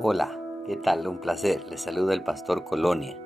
Hola, ¿qué tal? Un placer. Les saluda el pastor Colonia.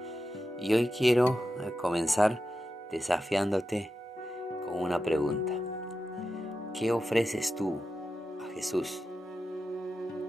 Y hoy quiero eh, comenzar desafiándote con una pregunta. ¿Qué ofreces tú a Jesús?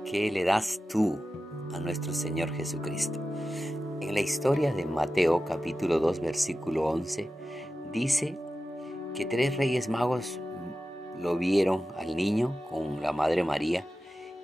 ¿Qué le das tú a nuestro Señor Jesucristo? En la historia de Mateo capítulo 2 versículo 11 dice que tres reyes magos lo vieron al niño con la Madre María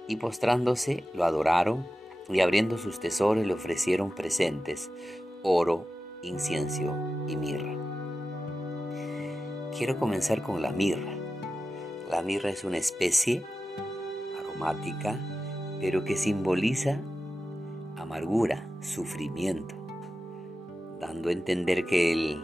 y postrándose lo adoraron y abriendo sus tesoros le ofrecieron presentes, oro, incienso y mirra. Quiero comenzar con la mirra. La mirra es una especie aromática, pero que simboliza amargura, sufrimiento, dando a entender que el,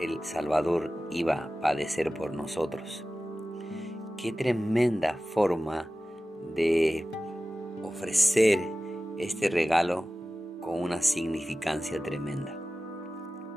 el Salvador iba a padecer por nosotros. Qué tremenda forma de ofrecer este regalo con una significancia tremenda.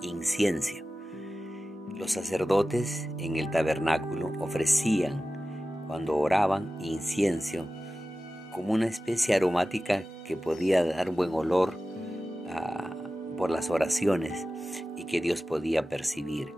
Incienso. Los sacerdotes en el tabernáculo ofrecían, cuando oraban, incienso como una especie aromática que podía dar buen olor ah, por las oraciones y que Dios podía percibir.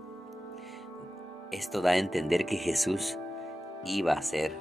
Esto da a entender que Jesús iba a ser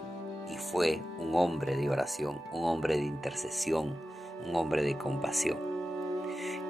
y fue un hombre de oración, un hombre de intercesión, un hombre de compasión.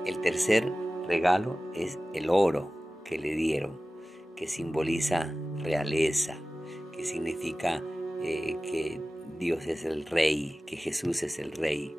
El tercer regalo es el oro que le dieron, que simboliza realeza, que significa eh, que Dios es el rey, que Jesús es el rey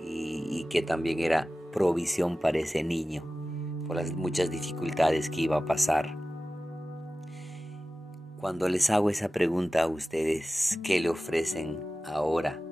y, y que también era provisión para ese niño por las muchas dificultades que iba a pasar cuando les hago esa pregunta a ustedes, ¿qué le ofrecen ahora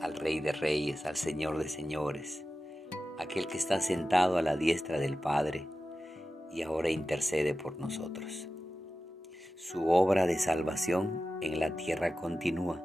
al Rey de Reyes, al Señor de Señores, aquel que está sentado a la diestra del Padre y ahora intercede por nosotros? Su obra de salvación en la tierra continúa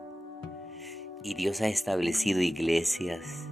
y Dios ha establecido iglesias,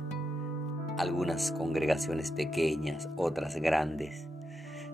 algunas congregaciones pequeñas, otras grandes,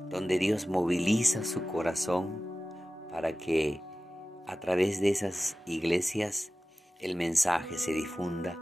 donde Dios moviliza su corazón para que a través de esas iglesias el mensaje se difunda,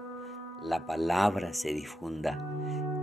la palabra se difunda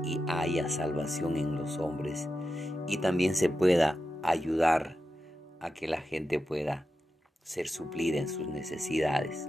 y haya salvación en los hombres y también se pueda ayudar a que la gente pueda ser suplida en sus necesidades.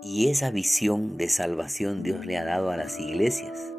Y esa visión de salvación Dios le ha dado a las iglesias.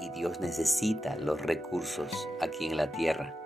Y Dios necesita los recursos aquí en la tierra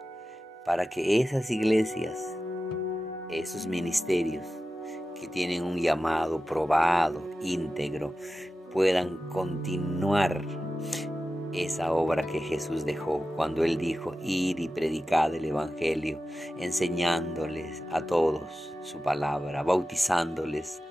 para que esas iglesias, esos ministerios que tienen un llamado probado, íntegro, puedan continuar esa obra que Jesús dejó cuando Él dijo, ir y predicar el Evangelio, enseñándoles a todos su palabra, bautizándoles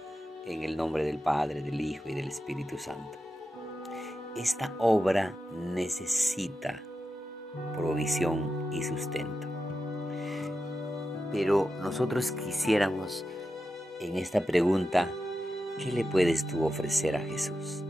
en el nombre del Padre, del Hijo y del Espíritu Santo. Esta obra necesita provisión y sustento. Pero nosotros quisiéramos en esta pregunta, ¿qué le puedes tú ofrecer a Jesús?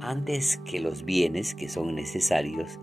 Antes que los bienes que son necesarios,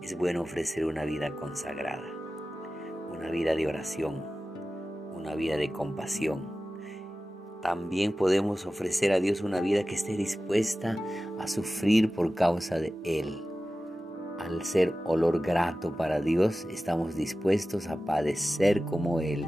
es bueno ofrecer una vida consagrada, una vida de oración, una vida de compasión. También podemos ofrecer a Dios una vida que esté dispuesta a sufrir por causa de Él al ser olor grato para Dios, estamos dispuestos a padecer como Él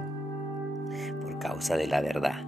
por causa de la verdad.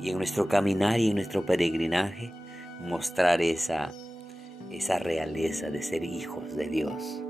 Y en nuestro caminar y en nuestro peregrinaje, mostrar esa, esa realeza de ser hijos de Dios.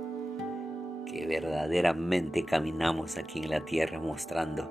Que verdaderamente caminamos aquí en la tierra mostrando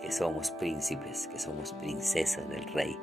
que somos príncipes, que somos princesas del Rey.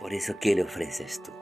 Por eso, ¿qué le ofreces tú?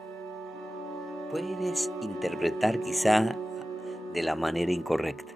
Puedes interpretar quizá de la manera incorrecta,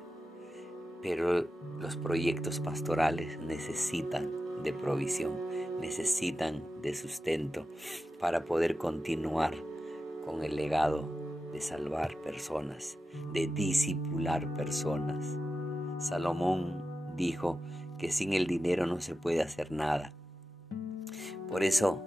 pero los proyectos pastorales necesitan de provisión, necesitan de sustento para poder continuar con el legado de salvar personas, de disipular personas. Salomón dijo que sin el dinero no se puede hacer nada. Por eso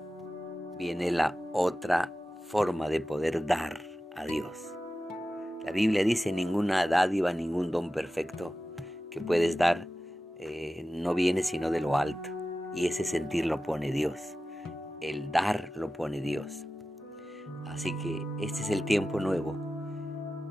viene la otra forma de poder dar a Dios. La Biblia dice ninguna dádiva, ningún don perfecto que puedes dar eh, no viene sino de lo alto. Y ese sentir lo pone Dios. el dar lo pone Dios. Así que este es el tiempo nuevo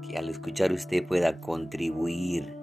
que al escuchar usted pueda contribuir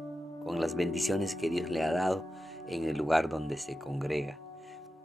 con las bendiciones que Dios le ha dado en el lugar donde se congrega.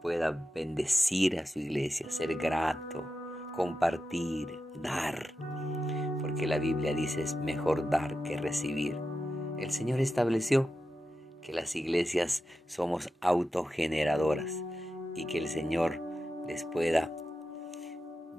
Pueda bendecir a su iglesia, ser grato, compartir, dar. Porque la Biblia dice es mejor dar que recibir. El Señor estableció que las iglesias somos autogeneradoras y que el Señor les pueda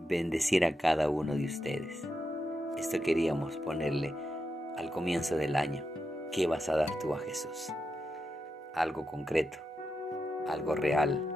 bendecir a cada uno de ustedes. Esto queríamos ponerle al comienzo del año. ¿Qué vas a dar tú a Jesús? Algo concreto, algo real.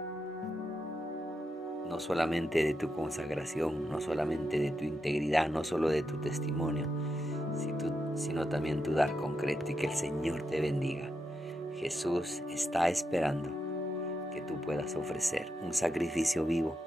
No solamente de tu consagración, no solamente de tu integridad, no solo de tu testimonio, sino también tu dar concreto y que el Señor te bendiga. Jesús está esperando que tú puedas ofrecer un sacrificio vivo,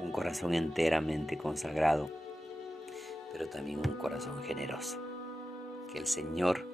un corazón enteramente consagrado, pero también un corazón generoso. Que el Señor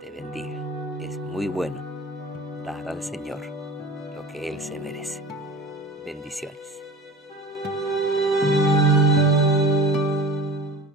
te bendiga. Es muy bueno dar al Señor lo que Él se merece. Bendiciones.